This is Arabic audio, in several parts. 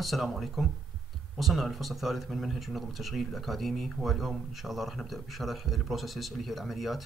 السلام عليكم. وصلنا للفصل الثالث من منهج نظم التشغيل الأكاديمي. واليوم إن شاء الله راح نبدأ بشرح ال processes اللي هي العمليات.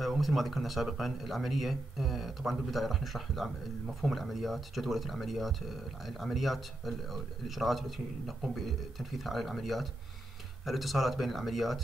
آه، ومثل ما ذكرنا سابقا العملية آه، طبعا بالبداية راح نشرح المفهوم العمليات جدولة العمليات آه، العمليات ال- الإجراءات التي نقوم بتنفيذها على العمليات الاتصالات بين العمليات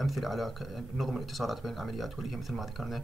أمثلة على نظم الاتصالات بين العمليات واللي هي مثل ما ذكرنا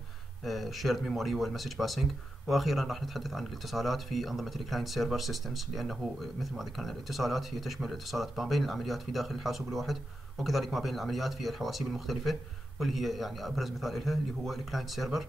shared memory وال message passing وأخيرا راح نتحدث عن الاتصالات في انظمه ال client server systems لأنه مثل ما ذكرنا الاتصالات هي تشمل الاتصالات ما بين العمليات في داخل الحاسوب الواحد وكذلك ما بين العمليات في الحواسيب المختلفة واللي هي يعني أبرز مثال لها اللي هو ال client server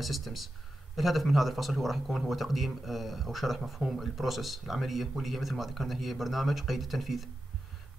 systems الهدف من هذا الفصل هو راح يكون هو تقديم آه، أو شرح مفهوم ال process العملية واللي هي مثل ما ذكرنا هي برنامج قيد التنفيذ.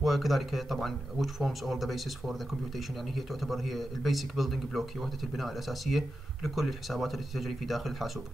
وكذلك طبعا which forms all the basis for the computation. يعني هي تعتبر هي ال basic building block هي وحدة البناء الأساسية لكل الحسابات التي تجري في داخل الحاسوب.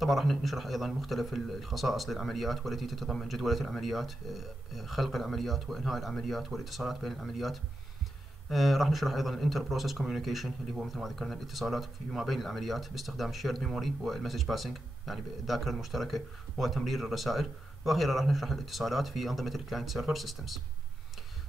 طبعا راح نشرح أيضا مختلف الخصائص للعمليات والتي تتضمن جدولة العمليات آه، آه، خلق العمليات وإنهاء العمليات والاتصالات بين العمليات. آه، راح نشرح أيضا ال interprocess communication اللي هو مثل ما ذكرنا الاتصالات فيما بين العمليات باستخدام ال shared memory وال message passing يعني الذاكره المشتركة وتمرير الرسائل. وأخيرا راح نشرح الاتصالات في انظمه ال client server systems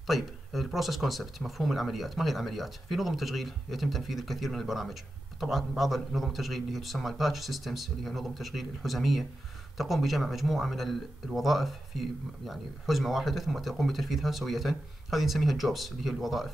طيب ال process concept مفهوم العمليات ما هي العمليات؟ في نظم التشغيل يتم تنفيذ الكثير من البرامج. طبعا بعض نظم التشغيل اللي هي تسمى ال batch systems اللي هي نظم تشغيل الحزميه تقوم بجمع مجموعة من ال- الوظائف في يعني حزمة واحدة ثم تقوم بتنفيذها سوية. هذه نسميها ال jobs اللي هي الوظائف.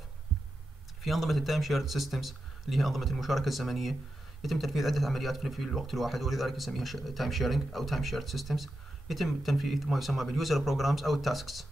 في أنظمة ال time shared systems اللي هي أنظمة المشاركة الزمنية يتم تنفيذ عدة عمليات في الوقت الواحد ولذلك نسميها time sharing أو time shared systems يتم تنفيذ ما يسمى بال user programs أو ال tasks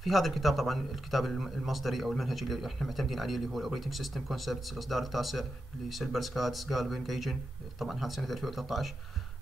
في هذا الكتاب طبعا الكتاب الم- المصدري أو المنهج اللي إحنا معتمدين عليه اللي هو ال Operating System Concepts الإصدار التاسع ل Silberschatz Galvin Gagne طبعا هذا سنة 2013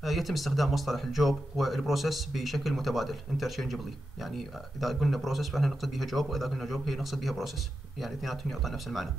آه، يتم استخدام مصطلح ال job وال process بشكل متبادل interchangeably. يعني آه، إذا قلنا process فإحنا نقصد بها job وإذا قلنا job هي نقصد بها process يعني اثنيناتهم يعطون نفس المعنى.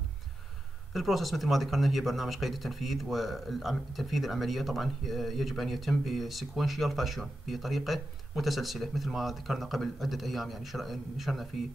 ال process مثل ما ذكرنا هي برنامج قيد التنفيذ وتنفيذ العملية طبعا يجب أن يتم ب sequential fashion بطريقة متسلسلة مثل ما ذكرنا قبل عدة أيام يعني شر- شرحنا في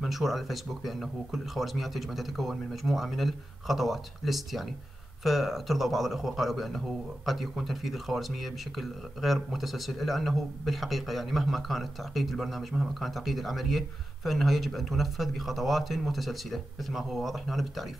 منشور على الفيسبوك بأنه كل الخوارزميات يجب أن تتكون من مجموعة من الخطوات ليست يعني فاعترضوا بعض الأخوة قالوا بأنه قد يكون تنفيذ الخوارزمية بشكل غير متسلسل إلا أنه بالحقيقة يعني مهما كانت تعقيد البرنامج مهما كانت تعقيد العملية فإنها يجب أن تنفذ بخطوات متسلسلة مثل ما هو واضح هنا بالتعريف.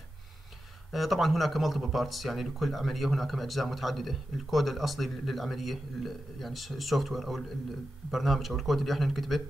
آه، طبعا هناك multiple parts يعني لكل عملية هناك أجزاء متعددة. الكود الأصلي للعملية ال- يعني ال software ال- البرنامج أو الكود اللي إحنا نكتبه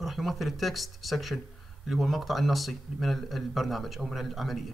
راح يمثل ال text section اللي هو المقطع النصي من ال- البرنامج أو من العملية.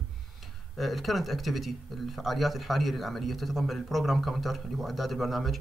ال current activity الفعاليات الحالية للعملية تتضمن ال program counter اللي هو عداد البرنامج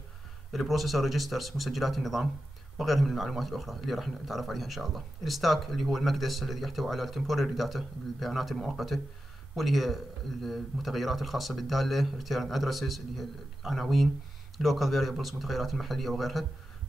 ال processor registers مسجلات النظام وغيرها من المعلومات الأخرى اللي راح نتعرف عليها إن شاء الله. ال stack اللي هو المكدس الذي يحتوي على ال temporary data البيانات المؤقتة واللي هي المتغيرات الخاصة بالدالة return addresses اللي هي العناوين local variables متغيرات المحلية وغيرها.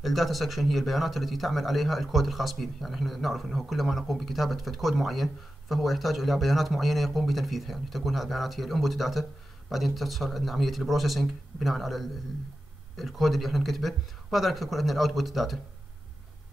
ال data section هي البيانات التي تعمل عليها الكود الخاص بنا يعني إحنا نعرف إنه كلما نقوم بكتابة فد كود معين فهو يحتاج إلى بيانات معينة يقوم بتنفيذها. يعني تكون هذه البيانات هي ال input data بعدين تصل عندنا عملية ال processing بناء على ال- ال- الكود اللي إحنا نكتبه وبعد ذلك تكون عندنا ال output data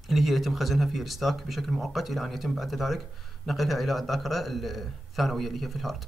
اللي هي يتم خزنها في ال stack بشكل مؤقت إلى أن يتم بعد ذلك نقلها إلى الذاكرة الثانوية اللي هي في ال hard.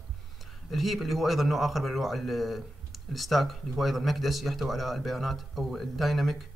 ال heap اللي هو أيضا نوع آخر من أنواع ال- ال stack اللي هو أيضا مكدس يحتوي على البيانات أو ال dynamic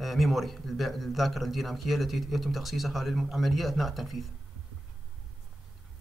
memory الذاكرة الديناميكية التي يتم تخصيصها للعملية أثناء التنفيذ.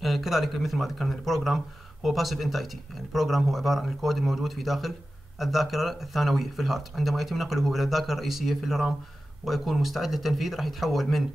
آه، كذلك مثل ما ذكرنا ال program هو passive entity يعني ال program هو عبارة عن الكود الموجود في داخل الذاكرة الثانوية في ال hard. عندما يتم نقله إلى الذاكرة الرئيسية في ال RAM ويكون مستعد للتنفيذ راح يتحول من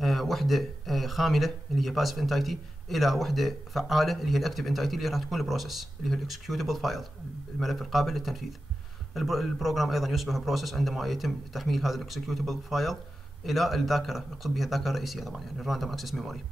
آه، وحدة آه، خاملة اللي هي passive entity إلى وحدة فعالة اللي هي ال active entity اللي راح تكون ال process اللي هو ال executable file الملف القابل للتنفيذ. البرو- ال program أيضا يصبح process عندما يتم تحميل هذا ال executable file إلى الذاكرة يقصد بها الذاكرة الرئيسيه طبعا يعني ال random access memory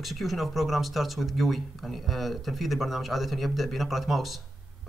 execution of program starts with GUI يعني آه، تنفيذ البرنامج عادة يبدأ بنقرة ماوس.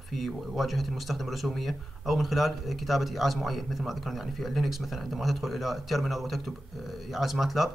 في واجهة المستخدم الرسومية أو من خلال كتابة إيعاز معين مثل ما ذكرنا يعني في اللينكس مثلا عندما تدخل إلى ال terminal وتكتب إيعاز ماتلاب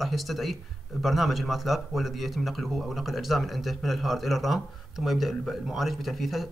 راح يستدعي برنامج الماتلاب هو الذي يتم نقله أو نقل أجزاء من عنده من ال hard إلى ال RAM ثم يبدأ الب- المعالج بتنفيذها آه،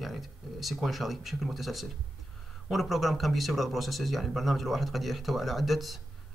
يعني sequentially بشكل متسلسل. One program can be several processes يعني البرنامج الواحد قد يحتوي على عدة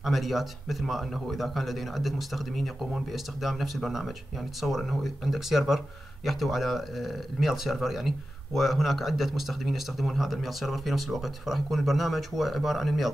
عمليات مثل ما أنه إذا كان لدينا عدة مستخدمين يقومون باستخدام نفس البرنامج يعني تصور أنه عندك server يحتوي على آه، ال mail server يعني وهناك عدة مستخدمين يستخدمون هذا ال mail server في نفس الوقت. فراح يكون البرنامج هو عبارة عن ال mail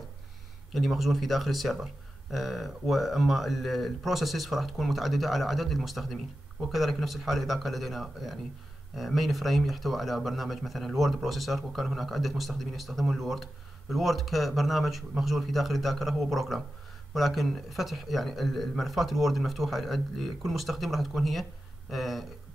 اللي مخزون في داخل ال server. آه، وأما ال processes فراح تكون متعددة على عدد المستخدمين. وكذلك نفس الحالة إذا كان لدينا يعني mainframe يحتوي على برنامج مثلا ال word processor وكان هناك عدة مستخدمين يستخدمون ال Word. ال Word كبرنامج مخزون في داخل الذاكرة هو program ولكن فتح يعني الملفات ال Word المفتوحة لكل مستخدم راح تكون هي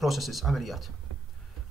processes عمليات.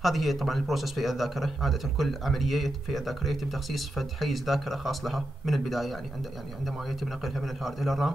هذه هي طبعا ال process في الذاكرة. عادة كل عملية في الذاكرة يتم تخصيص فد حيز ذاكرة خاص لها من البداية يعني عند يعني عندما يتم نقلها من ال hard إلى ال RAM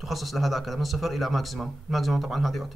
تخصص لها ذاكرة من صفر إلى maximum ال maximum طبعا هذا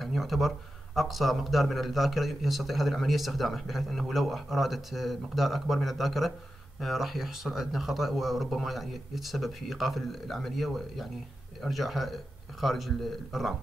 يعني يعتبر أقصى مقدار من الذاكرة يستطيع هذه العملية استخدامه بحيث أنه لو أرادت مقدار أكبر من الذاكرة آه، راح يحصل عندنا خطأ وربما يعني يتسبب في إيقاف العملية ويعني ارجاعها خارج ال RAM.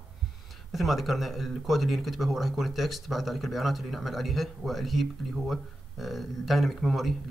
مثل ما ذكرنا الكود اللي نكتبه هو راح يكون ال text بعد ذلك البيانات اللي نعمل عليها وال heap اللي هو ال dynamic memory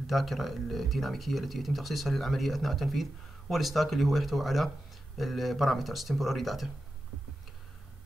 الذاكرة الديناميكية التي يتم تخصيصها للعملية أثناء التنفيذ وال stack اللي هو يحتوي على ال parameters temporary data.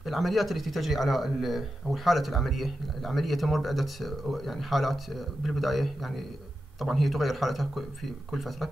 العمليات التي تجري على أو حالة العملية العملية تمر بعدة يعني حالات بالبداية يعني طبعا هي تغير حالتها في كل فترة.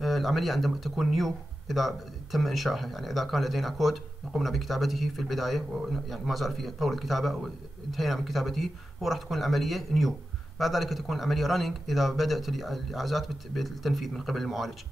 العملية عندما تكون new إذا تم إنشائها. يعني إذا كان لدينا كود قمنا بكتابته في البداية يعني ما زال في طور الكتابة أو انتهينا من كتابته هو راح تكون العملية new بعد ذلك تكون العملية running إذا بدأت الاعازات بالتنفيذ من قبل المعالج.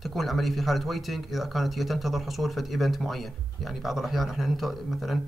تكون العملية في حالة waiting إذا كانت هي تنتظر حصول فد event معين. يعني بعض الأحيان إحنا مثلا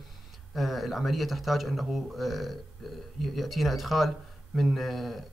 آه العملية تحتاج أنه آه يأتينا إدخال من آه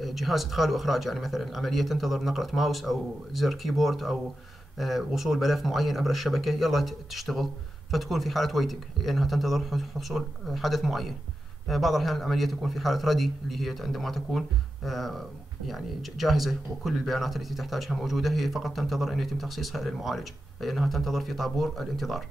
جهاز إدخال وإخراج. يعني مثلا العملية تنتظر نقره ماوس أو زر keyboard أو آه، وصول ملف معين عبر الشبكة يلا تشتغل. فتكون في حالة waiting لأنها تنتظر حصول آه، حدث معين. آه، بعض الأحيان العملية تكون في حالة ready اللي هي عندما تكون يعني جاهزة وكل البيانات التي تحتاجها موجودة هي فقط تنتظر أن يتم تخصيصها أي أنها تنتظر في طابور الانتظار.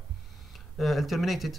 ال terminated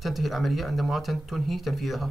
تنتهي العملية عندما تنهي تنفيذها.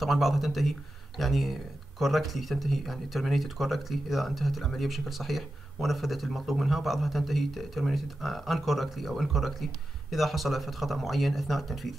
طبعا بعضها تنتهي يعني correctly تنتهي يعني terminated correctly إذا انتهت العملية بشكل صحيح ونفذت المطلوب منها بعضها تنتهي terminated uncorrectly أو incorrectly إذا حصل فد خطأ معين أثناء التنفيذ.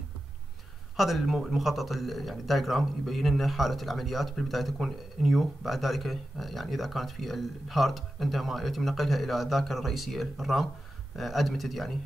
هذا المخطط يعني ال diagram يبين لنا حالة العمليات بالبداية تكون new بعد ذلك يعني إذا كانت في ال hard عندما يتم نقلها إلى الذاكرة الرئيسية ال RAM admitted يعني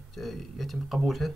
يتم قبولها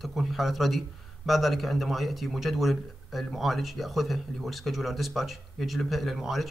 تكون في حالة ready بعد ذلك عندما يأتي مجدول المعالج يأخذها اللي هو ال scheduler dispatch يجلبها إلى المعالج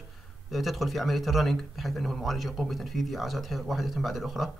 تدخل في عملية ال running بحيث أنه المعالج يقوم بتنفيذ إيعازاتها واحدة بعد الأخرى.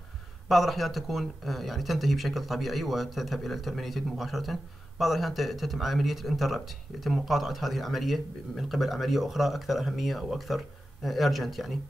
بعض الأحيان تكون آه، يعني تنتهي بشكل طبيعي وتذهب إلى ال terminated مباشرة. بعض الأحيان تتم عملية ال interrupt يتم مقاطعة هذه العملية من قبل عملية أخرى أكثر أهمية أو أكثر urgent آه، يعني.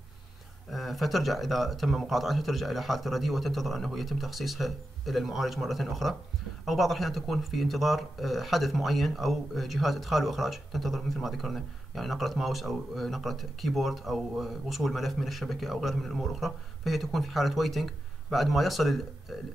آه، فترجع إذا تم مقاطعتها ترجع إلى حالة ال ready وتنتظر أنه يتم تخصيصها إلى المعالج مرة أخرى. أو بعض الأحيان تكون في انتظار آه، حدث معين أو آه، جهاز إدخال وإخراج تنتظر مثل ما ذكرنا يعني نقرة ماوس أو نقرة keyboard أو وصول ملف من الشبكة أو غيرها من الأمور الأخرى فهي تكون في حالة waiting بعد ما يصل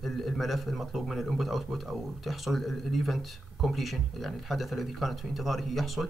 الملف المطلوب من ال input output أو تحصل ال event completion يعني الحدث الذي كانت في انتظاره يحصل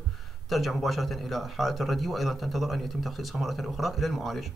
ترجع مباشرة إلى حالة ال ready وأيضا تنتظر أن يتم تخصيصها مرة أخرى إلى المعالج.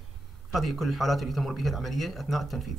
هذه كل الحالات اللي تمر بها العملية أثناء التنفيذ.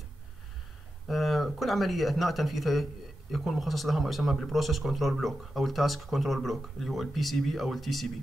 آه، كل عملية أثناء تنفيذها يكون مخصص لها ما يسمى بال process control block أو ال task control block اللي هو ال PCB أو ال TCB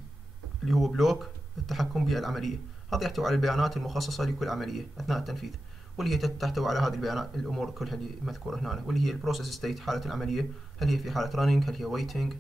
اللي هو block التحكم بالعملية. هذا يحتوي على البيانات المخصصة لكل عملية أثناء التنفيذ واللي هي تحتوي على هذه البيانات الأمور كلها اللي مذكورة هنا واللي هي ال process state حالة العملية هل هي في حالة running هل هي waiting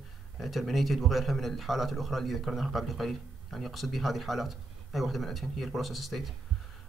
terminated وغيرها من الحالات الأخرى اللي ذكرناها قبل قليل. يعني يقصد بهذه الحالات. أي واحدة من هي ال process state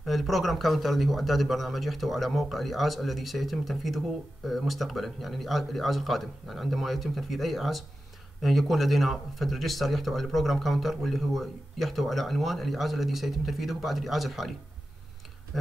ال program counter اللي هو عداد البرنامج يحتوي على موقع الإيعاز الذي سيتم تنفيذه آه، مستقبلا. يعني الإيعاز القادم. يعني عندما يتم تنفيذ أي إيعاز آه، يكون لدينا فد register يحتوي على ال program counter واللي هو يحتوي على عنوان الإيعاز الذي سيتم تنفيذه بعد الإيعاز الحالي.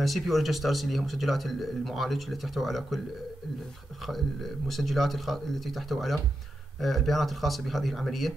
CPU registers اللي هي مسجلات المعالج التي تحتوي على كل المسجلات التي تحتوي على آه، البيانات الخاصة بهذه العملية.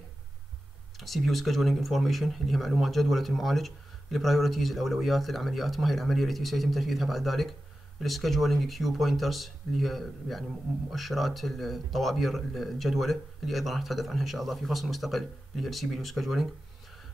CPU scheduling information اللي هي معلومات جدولة المعالج. ال priorities الأولويات للعمليات ما هي العملية التي سيتم تنفيذها بعد ذلك؟ ال scheduling queue pointers اللي هي يعني مؤشرات الطوابير الجدولة اللي أيضا راح نتحدث عنها إن شاء الله في فصل مستقل اللي هي ال CPU scheduling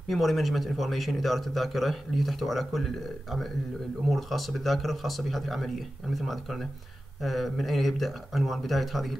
memory management information إدارة الذاكرة اللي هي تحتوي على كل الأمور الخاصة بالذاكرة الخاصة بهذه العملية. يعني مثل ما ذكرنا آه، من أين يبدأ عنوان بداية هذه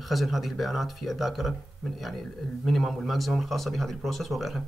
خزن هذه البيانات في الذاكرة؟ من يعني ال minimum وال maximum الخاصة بهذه ال process وغيرها.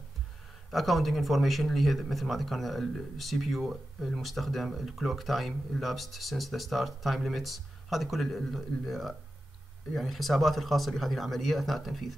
accounting information اللي هي مثل ما ذكرنا ال CPU المستخدم ال clock time elapsed since the start time limits هذه كل ال ال يعني الحسابات الخاصة بهذه العملية أثناء التنفيذ.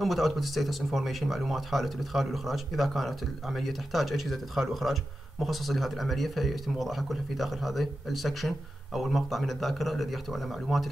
input output status information معلومات حالة الإدخال والإخراج. إذا كانت العملية تحتاج اجهزه ادخال واخراج مخصصة لهذه العملية فيتم وضعها كلها في داخل هذا ال section أو المقطع من الذاكرة الذي يحتوي على معلومات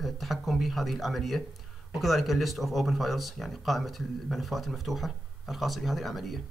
التحكم بهذه العملية. وكذلك ال list of open files يعني قائمة الملفات المفتوحة. الخاصة بهذه العملية.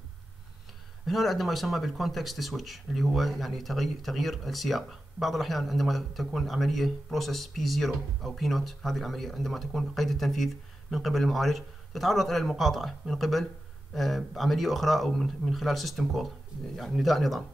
هنا عندنا ما يسمى بال context switch اللي هو يعني تغيير السياق. بعض الأحيان عندما تكون عملية process P 0 أو P naught هذه العملية عندما تكون قيد التنفيذ من قبل المعالج تتعرض إلى المقاطعة من قبل آه، عملية أخرى أو من خلال system call يعني نداء نظام.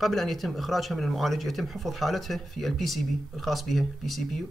قبل أن يتم إخراجها من المعالج يتم حفظ حالتها في ال PCB الخاص بها PCB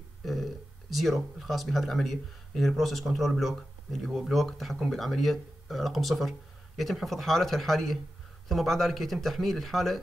zero الخاص بهذه العملية اللي هي ال process control block اللي هو block التحكم بالعملية آه، رقم صفر. يتم حفظ حالتها الحالية ثم بعد ذلك يتم تحميل الحالة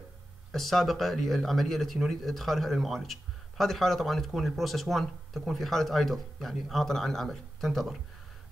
السابقة للعملية التي نريد إدخالها إلى المعالج. هذه الحالة طبعا تكون ال process 1 تكون في حالة idle يعني عاطله عن العمل تنتظر.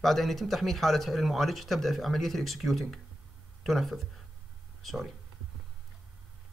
بعد أن يتم تحميل حالتها إلى المعالج تبدأ في عملية ال executing تنفذ. sorry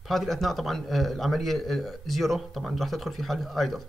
بهذه الأثناء طبعا آه، العملية zero آه، طبعا راح تدخل في حالة idle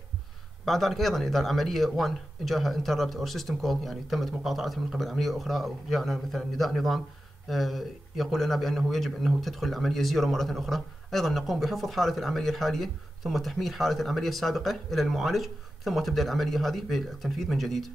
بعد ذلك أيضا إذا العملية 1 جاها interrupt أو system call يعني تمت مقاطعتها من قبل عملية أخرى أو جاءنا مثلا نداء نظام آه، يقول لنا بأنه يجب أنه تدخل العملية zero مرة أخرى. أيضا نقوم بحفظ حالة العملية الحالية ثم تحميل حالة العملية السابقة إلى المعالج ثم تبدأ العملية هذه بالتنفيذ من جديد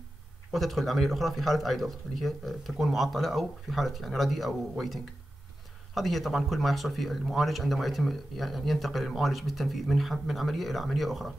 وتدخل العملية الأخرى في حالة idle اللي هي آه، تكون معطلة أو في حالة يعني ready أو waiting هذه هي طبعا كل ما يحصل في المعالج عندما يتم يعني ينتقل المعالج بالتنفيذ من من عملية إلى عملية أخرى.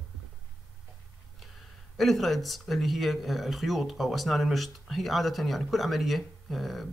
ال threads اللي هي آه، الخيوط أو أسنان المشط هي عادة يعني كل عملية آه،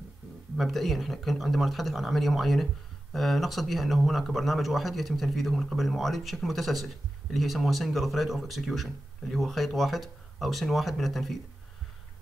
مبدئيا إحنا عندما نتحدث عن عملية معينة آه، نقصد بها إنه هناك برنامج واحد يتم تنفيذه من قبل المعالج بشكل متسلسل اللي هي يسموها single thread of execution اللي هو خيط واحد أو سن واحد من التنفيذ.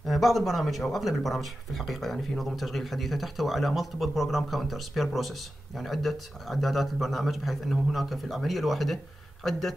بعض البرامج أو أغلب البرامج في الحقيقة يعني في نظم التشغيل الحديثة تحتوي على multiple program counters per process يعني عدة عدادات البرنامج بحيث إنه هناك في العملية الواحدة عدة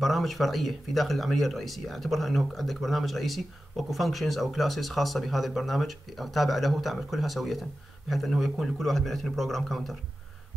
برامج فرعية في داخل العملية الرئيسية. يعني اعتبرها إنه عندك برنامج رئيسي وأكو functions أو classes خاصة بهذا البرنامج تابعة له تعمل كلها سوية بحيث إنه يكون لكل واحد من الاثنين program counter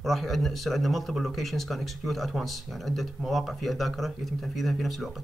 وراح عندنا يصير عندنا multiple locations can execute at once يعني عدة مواقع في الذاكره يتم تنفيذها في نفس الوقت.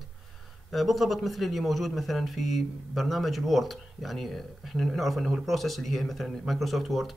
آه، بالضبط مثل اللي موجود مثلا في برنامج ال Word. يعني إحنا نعرف إنه ال process اللي هي مثلا Microsoft Word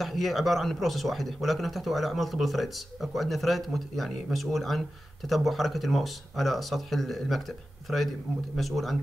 هي عبارة عن process واحدة ولكنها تحتوي على multiple threads أكو عندنا thread يعني مسؤول عن تتبع حركة الماوس على سطح المكتب. thread مسؤول عن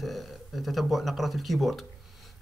تتبع نقرة ال keyboard.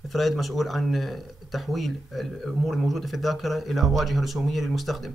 thread مسؤول عن تحويل الأمور الموجودة في الذاكرة إلى واجهة رسومية للمستخدم.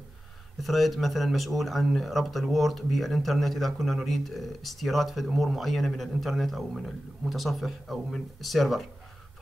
thread مثلا مسؤول عن ربط ال Word بالإنترنت. إذا كنا نريد استيراد في امور معينة من الإنترنت أو من المتصفح أو من ال server.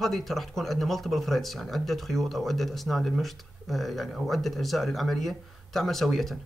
هذه راح تكون عندنا multiple threads يعني عدة خيوط أو عدة أسنان للمشط آه، يعني أو عدة أجزاء للعملية تعمل سوية.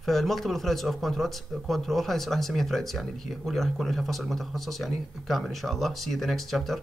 فال multiple threads of control control هاي راح نسميها threads يعني اللي هي واللي راح يكون لها فصل متخصص يعني كامل إن شاء الله. see the next chapter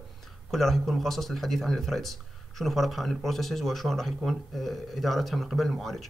كله راح يكون مخصص للحديث عن ال threads شنو فرقها عن ال processes وشلون راح يكون آه، إدارتها من قبل المعالج.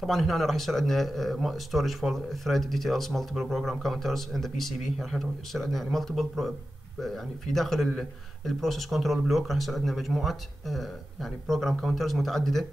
طبعا هنا راح يصير عندنا storage for thread details multiple program counters in the PCB راح يصير عندنا يعني multiple يعني في داخل ال process control block راح يصير عندنا مجموعة آه، يعني program counters متعددة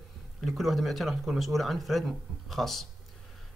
لكل واحدة من راح تكون مسؤولة عن thread خاص.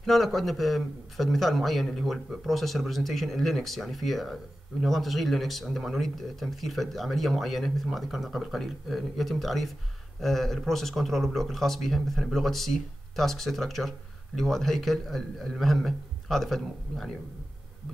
هنا اكو عندنا فد مثال معين اللي هو ال process representation in Linux يعني في آه، نظام تشغيل Linux عندما نريد تمثيل فد عملية معينة مثل ما ذكرنا قبل قليل آه، يتم تعريف ال process control block الخاص بها مثلا بلغة C task structure اللي هو هيكل المهمة. هذا فد يعني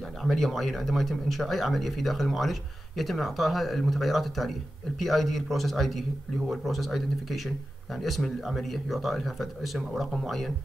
يعني عملية معينة عندما يتم إنشاء أي عملية في داخل المعالج يتم اعطائها المتغيرات التالية. ال PID ال process ID اللي هو ال process identification يعني اسم العملية يعطى لها فد اسم أو رقم معين.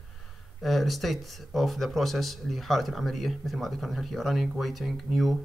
ال state of the process اللي هي حالة العملية مثل ما ذكرنا هل هي running waiting new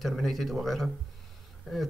terminated وغيرها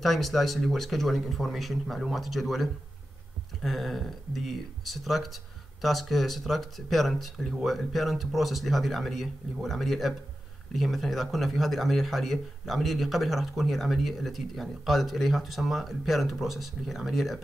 time slice اللي هو ال scheduling information معلومات الجدولة. the struct task struct parent اللي هو ال parent process لهذه العملية اللي هو العملية الاب اللي هي مثلا إذا كنا في هذه العملية الحالية العملية اللي قبلها راح تكون هي العملية التي يعني قادت إليها تسمى ال parent process اللي هي العملية الأب.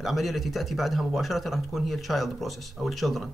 العملية التي تأتي بعدها مباشرة راح تكون هي ال child process أو ال children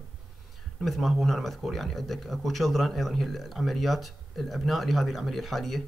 مثل ما هو هنا مذكور يعني عندك أكو children أيضا هي العمليات الأبناء لهذه العملية الحالية.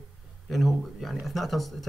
لأنه يعني أثناء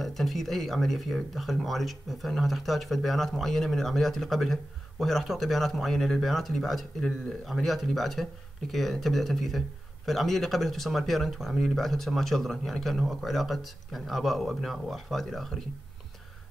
تنفيذ أي عملية في داخل المعالج فإنها تحتاج فد بيانات معينة من العمليات اللي قبلها وهي راح تعطي بيانات معينة للبيانات اللي بعدها للعمليات اللي بعدها لكي تبدأ تنفيذها. فالعملية اللي قبلها تسمى ال parent والعملية اللي بعدها تسمى children يعني كأنه أكو علاقة يعني آباء وابناء واحفاد إلى آخره.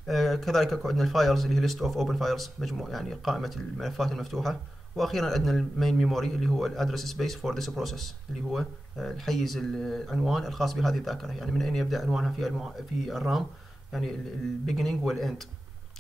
آه كذلك أكو عندنا ال files اللي هي list of open files مجموع يعني قائمة الملفات المفتوحة. وأخيرا عندنا ال main memory اللي هو ال address space for this process اللي هو آه، الحيز العنوان الخاص بهذه الذاكرة. يعني من أين يبدأ عنوانها في المع... في ال RAM؟ يعني ال beginning وال end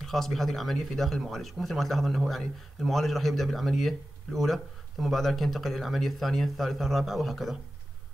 الخاص بهذه العملية في داخل المعالج. ومثل ما تلاحظ إنه يعني المعالج راح يبدأ بالعملية الأولى. ثم بعد ذلك ينتقل إلى العملية الثانية الثالثة الرابعة وهكذا.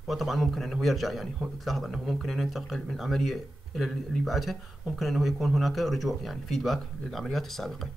وطبعا ممكن أنه يرجع يعني تلاحظ أنه ممكن انه ينتقل من العملية إلى اللي بعدها ممكن أنه يكون هناك رجوع يعني feedback للعمليات السابقة.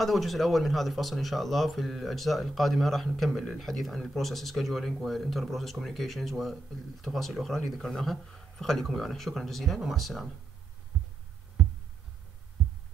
هذا هو الجزء الأول من هذا الفصل إن شاء الله. في الأجزاء القادمة راح نكمل الحديث عن ال process scheduling وال inter process communications والتفاصيل الأخرى اللي ذكرناها. فخليكم ويانا شكرا جزيلا ومع السلامة.